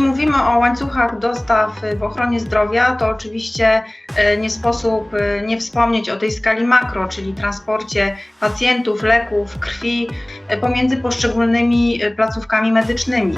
Jeśli mówimy o łańcuchach dostaw w ochronie zdrowia, to oczywiście e, nie sposób e, nie wspomnieć o tej skali makro, czyli transporcie pacjentów, leków, krwi pomiędzy poszczególnymi placówkami medycznymi.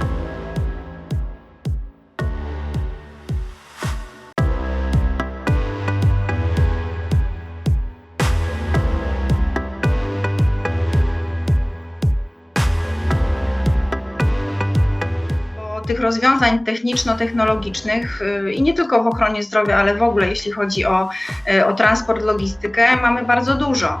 Tych rozwiązań techniczno-technologicznych y, i nie tylko w ochronie zdrowia, ale w ogóle jeśli chodzi o, y, o transport, logistykę, mamy bardzo dużo.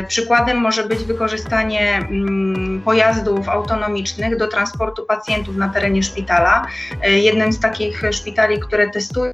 Y, Przykładem może być wykorzystanie mm, pojazdów autonomicznych do transportu pacjentów na terenie szpitala. Jednym z takich szpitali, które testują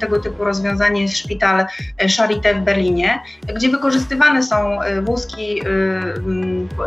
tego typu rozwiązanie jest szpital Charité w Berlinie, gdzie wykorzystywane są wózki,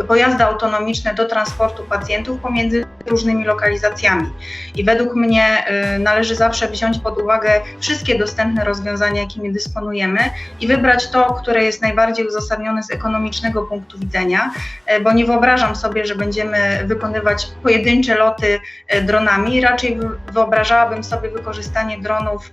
pojazdy autonomiczne do transportu pacjentów pomiędzy różnymi lokalizacjami. I według mnie y, należy zawsze wziąć pod uwagę wszystkie dostępne rozwiązania, jakimi dysponujemy i wybrać to, które jest najbardziej uzasadnione z ekonomicznego punktu widzenia, y, bo nie wyobrażam sobie, że będziemy wykonywać pojedyncze loty y, dronami. Raczej wy- wyobrażałabym sobie wykorzystanie dronów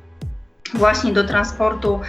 właśnie do transportu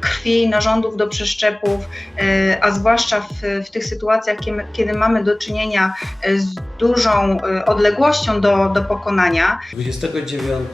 krwi, narządów do przeszczepów, e, a zwłaszcza w, w tych sytuacjach, kiedy, mamy do czynienia e, z dużą e, odległością do, do pokonania. 29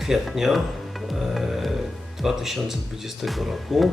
kwietnia e, 2020 roku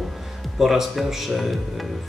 po raz pierwszy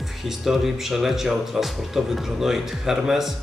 w historii przeleciał transportowy dronoid Hermes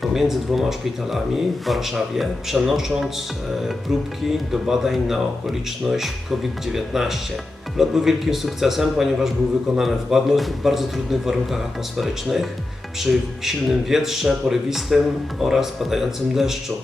pomiędzy dwoma szpitalami w Warszawie, przenosząc e, próbki do badań na okoliczność COVID-19. Lot był wielkim sukcesem, ponieważ był wykonany w bardzo, bardzo trudnych warunkach atmosferycznych, przy silnym wietrze, porywistym oraz padającym deszczu.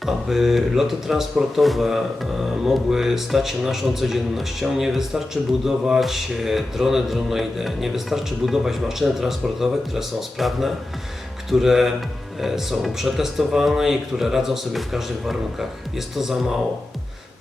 Aby loty transportowe e, mogły stać się naszą codziennością, nie wystarczy budować e, drony dronoidy, nie wystarczy budować maszyny transportowe, które są sprawne, które e, są przetestowane i które radzą sobie w każdych warunkach. Jest to za mało.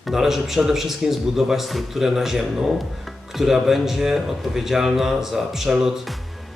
Należy przede wszystkim zbudować strukturę naziemną, która będzie odpowiedzialna za przelot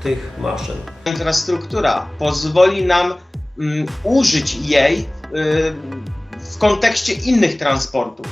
tych maszyn. infrastruktura pozwoli nam mm, użyć jej y, w kontekście innych transportów.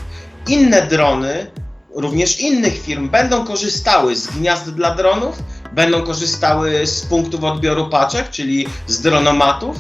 Inne drony, również innych firm, będą korzystały z gniazd dla dronów, będą korzystały z punktów odbioru paczek, czyli z dronomatów.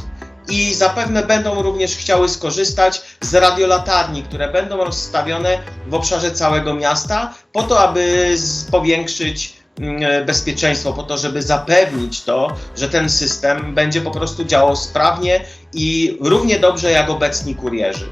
I zapewne będą również chciały skorzystać z radiolatarni, które będą rozstawione w obszarze całego miasta, po to, aby powiększyć mm, bezpieczeństwo, po to, żeby zapewnić to, że ten system będzie po prostu działał sprawnie i równie dobrze jak obecni kurierzy.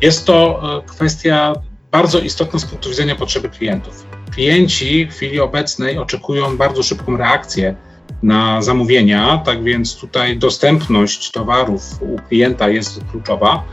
Jest to e, kwestia bardzo istotna z punktu widzenia potrzeby klientów. Klienci w chwili obecnej oczekują bardzo szybką reakcję na zamówienia, tak więc tutaj dostępność towarów u klienta jest kluczowa.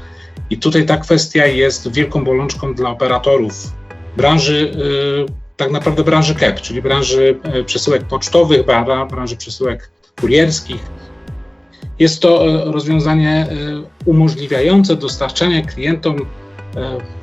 I tutaj ta kwestia jest wielką bolączką dla operatorów branży, e, tak naprawdę branży KEP, czyli branży e, przesyłek pocztowych, bra- branży przesyłek kurierskich. Jest to e, rozwiązanie e, umożliwiające dostarczanie klientom, e,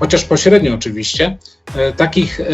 chociaż pośrednio oczywiście, e, takich, e,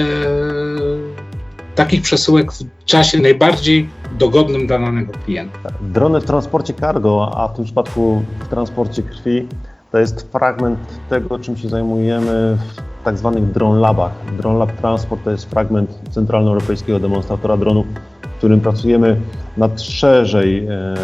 takich przesyłek w czasie najbardziej dogodnym dla danego klienta. Drony w transporcie cargo, a w tym przypadku w transporcie krwi, to jest fragment tego, czym się zajmujemy w tak zwanych drone labach. Drone Lab Transport to jest fragment centralnoeuropejskiego demonstratora dronów, w którym pracujemy nad szerzej, e,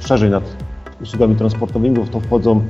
szerzej nad usługami transportowymi, bo w to wchodzą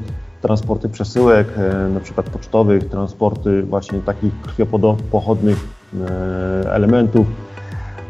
transporty przesyłek, e, na przykład pocztowych, transporty właśnie takich krwiopochodnych e, elementów,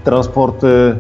transporty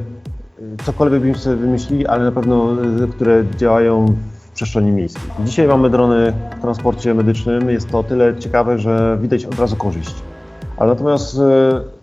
cokolwiek byśmy sobie wymyślili, ale na pewno które działają w przestrzeni miejskiej. Dzisiaj mamy drony w transporcie medycznym. Jest to o tyle ciekawe, że widać od razu korzyść. Ale natomiast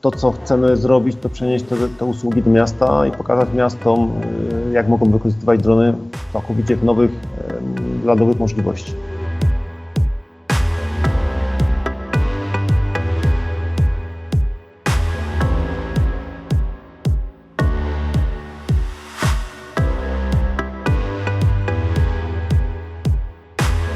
to, co chcemy zrobić, to przenieść te, te usługi do miasta i pokazać miastom, jak mogą wykorzystywać drony całkowicie w nowych, dla nowych możliwości.